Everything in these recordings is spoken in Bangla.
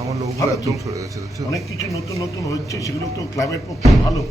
আমার লোক ভালো তো। সরে গেছে অনেক কিছু নতুন নতুন হচ্ছে সেগুলো তো ক্লাবের পক্ষে ভালো।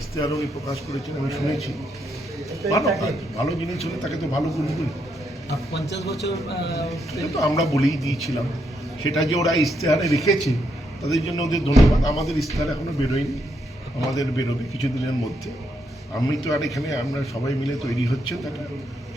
ইশতেহার উনি প্রকাশ করেছেন আমি শুনেছি। ভালো কাজ। ভালো জিনিস হলে তাকে তো ভালো বলবই আর পঞ্চাশ বছর সেটা তো আমরা বলেই দিয়েছিলাম। সেটা যে ওরা ইশতেহারে রেখেছে তাদের জন্য ওদের ধন্যবাদ। আমাদের ইশতেহার এখনও বেরোয়নি। আমাদের বেরোবে কিছুদিনের মধ্যে। আমি তো আর এখানে আমরা সবাই মিলে তৈরি হচ্ছে তাকে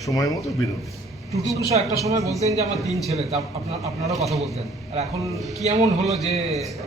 সময় মতো বেরোবে। টুটু বসু একটা সময় বলতেন যে আমার তিন ছেলে তা আপনার আপনারাও কথা বলতেন। আর এখন কি এমন হলো যে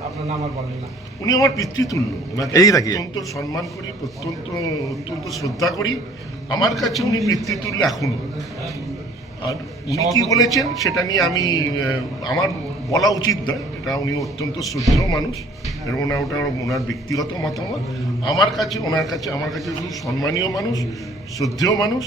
আপনার নাম আর বলেন না? উনি আমার পিতৃতুল্য। অত্যন্ত সম্মান করি অত্যন্ত অত্যন্ত শ্রদ্ধা করি। আমার কাছে উনি পিতৃতুল্য এখনও। আর উনি কি বলেছেন সেটা নিয়ে আমি আমার বলা উচিত নয়। এটা উনি অত্যন্ত শ্রদ্ধেয় মানুষ। এবং ওনার ওটা ওনার ব্যক্তিগত মতামত। আমার কাছে ওনার কাছে আমার কাছে খুব সম্মানীয় মানুষ শ্রদ্ধেয় মানুষ।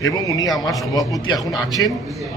এবং উনি আমার সভাপতি এখন আছেন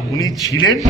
উনি ছিলেন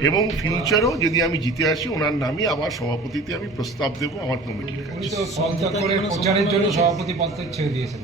এবং ফিউচারও যদি আমি জিতে আসি ওনার নামই আবার সভাপতিতে আমি প্রস্তাব দেবো আমার কমিটির কাছে। উনি তো পদত্যাগ করে প্রচারের জন্য সভাপতি পদ থেকে ছেড়ে দিয়েছেন।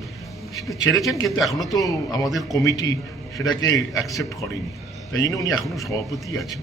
সেটা ছেড়েছেন কিন্তু এখনও তো আমাদের কমিটি সেটাকে অ্যাকসেপ্ট করেনি। তাই জন্য উনি এখনও সভাপতি আছেন।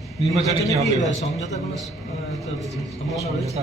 রয়েছে?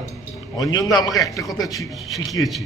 অঞ্জনদা আমাকে একটা কথা শি- শিখিয়েছে।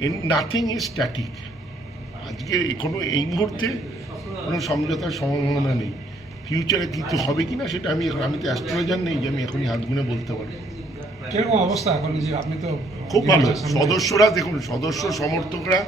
ইন নাথিং ইজ স্ট্যাটিক আজকে কোনো এই মুহূর্তে কোনো সমঝোতার সম্ভাবনা নেই। ফিউচারে কিছু হবে কি না সেটা আমি আমি তো অ্যাস্ট্রোলজার নেই যে আমি এখনই হাত গুনে বলতে পারব। কীরকম অবস্থা এখন যে আপনি তো খুব ভালো। সদস্যরা দেখুন সদস্য সমর্থকরা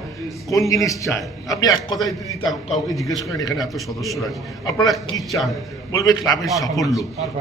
কোন জিনিস চায়? আপনি এক কথায় যদি কাউকে জিজ্ঞেস করেন এখানে এত সদস্যরা আছে আপনারা কি চান? বলবে ক্লাবের সাফল্য।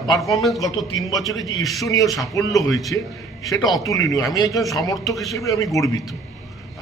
পারফরমেন্স গত তিন বছরে যে ঈর্ষণীয় সাফল্য হয়েছে সেটা অতুলনীয়। আমি একজন সমর্থক হিসেবে আমি গর্বিত।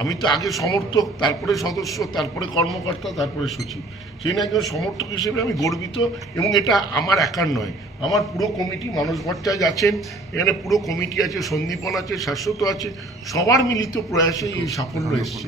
আমি তো আগে সমর্থক তারপরে সদস্য তারপরে কর্মকর্তা তারপরে সচিব। সেই জন্য একজন সমর্থক হিসেবে আমি গর্বিত এবং এটা আমার একার নয়। আমার পুরো কমিটি মানস ভট্টাচার্য আছেন এখানে পুরো কমিটি আছে সন্দীপন আছে শাশ্বত আছে সবার মিলিত প্রয়াসে এই সাফল্য এসছে।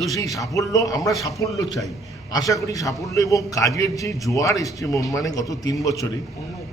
তো সেই সাফল্য আমরা সাফল্য চাই। আশা করি সাফল্য এবং কাজের যে জোয়ার এসছে মন মানে গত তিন বছরে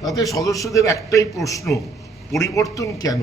তাতে সদস্যদের একটাই প্রশ্ন পরিবর্তন কেন?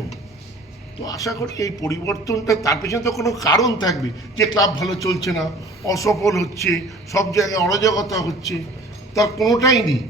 তো আশা করি এই পরিবর্তনটা তার পেছনে তো কোনো কারণ থাকবে যে ক্লাব ভালো চলছে না অসফল হচ্ছে সব জায়গায় অরাজকতা হচ্ছে তার কোনোটাই নেই।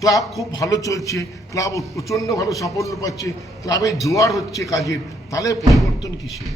ক্লাব খুব ভালো চলছে ক্লাব প্রচণ্ড ভালো সাফল্য পাচ্ছে ক্লাবে জোয়ার হচ্ছে কাজের তাহলে পরিবর্তন কিসের?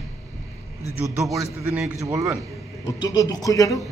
যে যুদ্ধ পরিস্থিতি নিয়ে কিছু বলবেন? অত্যন্ত দুঃখজনক।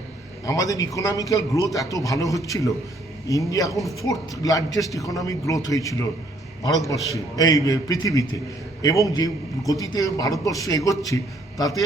আমাদের ইকোনমিক্যাল গ্রোথ এত ভালো হচ্ছিল ইন্ডিয়া এখন ফোর্থ লার্জেস্ট ইকোনমিক গ্রোথ হয়েছিল। ভারতবর্ষে, এই পৃথিবীতে। এবং যে গতিতে ভারতবর্ষ এগোচ্ছে, তাতে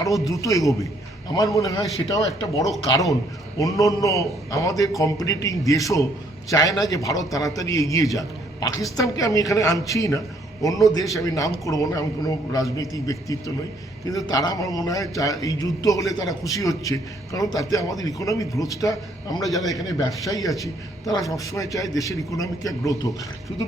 আরও দ্রুত এগোবে। আমার মনে হয় সেটাও একটা বড় কারণ। অন্য অন্য আমাদের কম্পিটিটিং দেশও চায় না যে ভারত তাড়াতাড়ি এগিয়ে যাক। পাকিস্তানকে আমি এখানে আনছিই না। অন্য দেশ আমি নাম করব না, আমি কোনো রাজনৈতিক ব্যক্তিত্ব নই, কিন্তু তারা আমার মনে হয় এই যুদ্ধ হলে তারা খুশি হচ্ছে, কারণ তাতে আমাদের ইকোনমিক গ্রোথটা আমরা যারা এখানে ব্যবসায়ী আছি, তারা সবসময় চায় দেশের ইকোনমিকটা গ্রোথ হোক। শুধু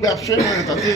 ব্যবসায় নয়, তাতে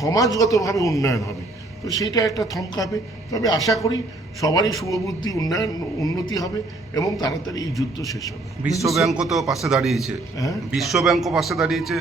সমাজগতভাবে উন্নয়ন হবে। তো সেইটা একটা থমকাবে তবে আশা করি সবারই শুভবুদ্ধি উন্নয়ন উন্নতি হবে এবং তাড়াতাড়ি এই যুদ্ধ শেষ হবে। বিশ্ব ব্যাংকও তো পাশে দাঁড়িয়েছে। হ্যাঁ? বিশ্ব ব্যাংকও পাশে দাঁড়িয়েছে।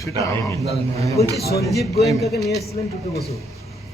সেটা বলছি সঞ্জীব গোয়েঙ্কাকে নিয়ে এসেছিলেন টুটু বসু।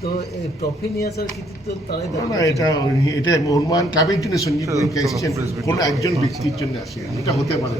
তো ট্রফি নিয়ে আসার কৃতিত্ব তারাই না, না এটা এটা জন্য সঞ্জীব গোয়েঙ্কা এসেছেন। কোনো একজন ব্যক্তির জন্য আসে এটা হতে পারে।